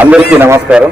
అందరికీ నమస్కారం.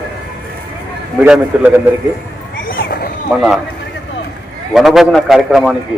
మీడియా మిత్రులకందరికీ మన వనభోజన కార్యక్రమానికి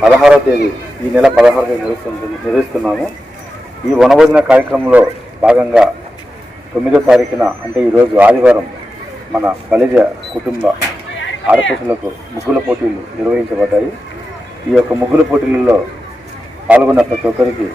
పదహారవ తేదీ ఈ నెల పదహారవ తేదీ నిర్వహిస్తుంది నిర్వహిస్తున్నాము. ఈ వనభోజన కార్యక్రమంలో భాగంగా తొమ్మిదో తారీఖున అంటే ఈరోజు ఆదివారం మన బలిజ కుటుంబ ఆడపడుచులకు ముగ్గుల పోటీలు నిర్వహించబడ్డాయి. ఈ యొక్క ముగ్గుల పోటీలలో పాల్గొన్న ప్రతి ఒక్కరికి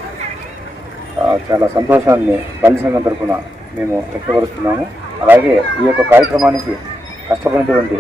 చాలా సంతోషాన్ని బలి సంఘం తరఫున మేము వ్యక్తపరుస్తున్నాము. అలాగే ఈ యొక్క కార్యక్రమానికి కష్టపడినటువంటి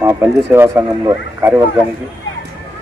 మా బలిజ సేవా సంఘంలో కార్యవర్గానికి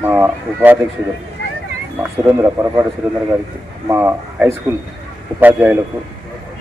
మా ఉపాధ్యక్షుడు మా సురేంద్ర పొరపాటు సురేంద్ర గారికి మా హై స్కూల్ ఉపాధ్యాయులకు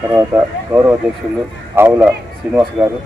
తర్వాత గౌరవ అధ్యక్షులు ఆవుల శ్రీనివాస్ గారు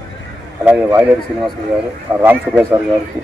అలాగే వాయిలేటి శ్రీనివాస్ గారు రామ్ సుబ్బయ్య గారికి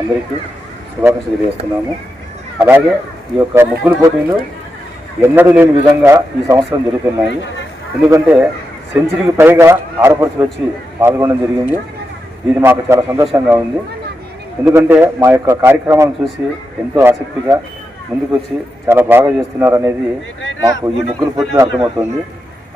అందరికీ శుభాకాంక్షలు తెలియజేస్తున్నాము. అలాగే ఈ యొక్క ముగ్గులు పోటీలు ఎన్నడూ లేని విధంగా ఈ సంవత్సరం జరుగుతున్నాయి. ఎందుకంటే సెంచరీకి పైగా ఆడపడుచులు వచ్చి పాల్గొనడం జరిగింది. ఇది మాకు చాలా సంతోషంగా ఉంది. ఎందుకంటే మా యొక్క కార్యక్రమాలను చూసి ఎంతో ఆసక్తిగా ముందుకొచ్చి చాలా బాగా చేస్తున్నారు అనేది మాకు ఈ ముగ్గురు పోటీలు అర్థమవుతుంది.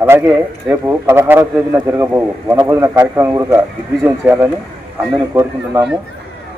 అలాగే రేపు పదహారవ తేదీన జరగబో వనభోజన కార్యక్రమం కూడా దిగ్విజయం చేయాలని అందరినీ కోరుకుంటున్నాము.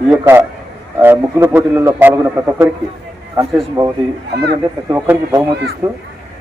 ఈ యొక్క ముగ్గుల పోటీలలో పాల్గొన్న ప్రతి ఒక్కరికి కన్సెషన్ బహుమతి అందరికంటే ప్రతి ఒక్కరికి బహుమతి ఇస్తూ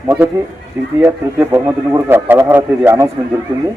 మొదటి ద్వితీయ తృతీయ బహుమతులను కూడా పదహారవ తేదీ అనౌన్స్మెంట్ జరుగుతుంది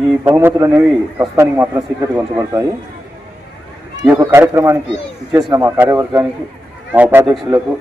ఈ బహుమతులు అనేవి ప్రస్తుతానికి మాత్రం సీక్రెట్గా ఉంచబడతాయి. ఈ యొక్క కార్యక్రమానికి ఇచ్చేసిన మా కార్యవర్గానికి మా ఉపాధ్యక్షులకు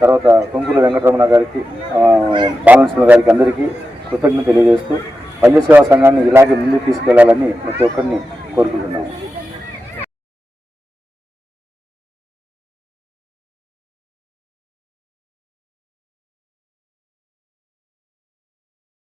తర్వాత కొంగుల వెంకటరమణ గారికి ఆ, బాలనరసింహ గారికి అందరికీ కృతజ్ఞత తెలియజేస్తూ పల్లె సేవా సంఘాన్ని ఇలాగే ముందుకు తీసుకెళ్ళాలని ప్రతి ఒక్కరిని కోరుకుంటున్నాము.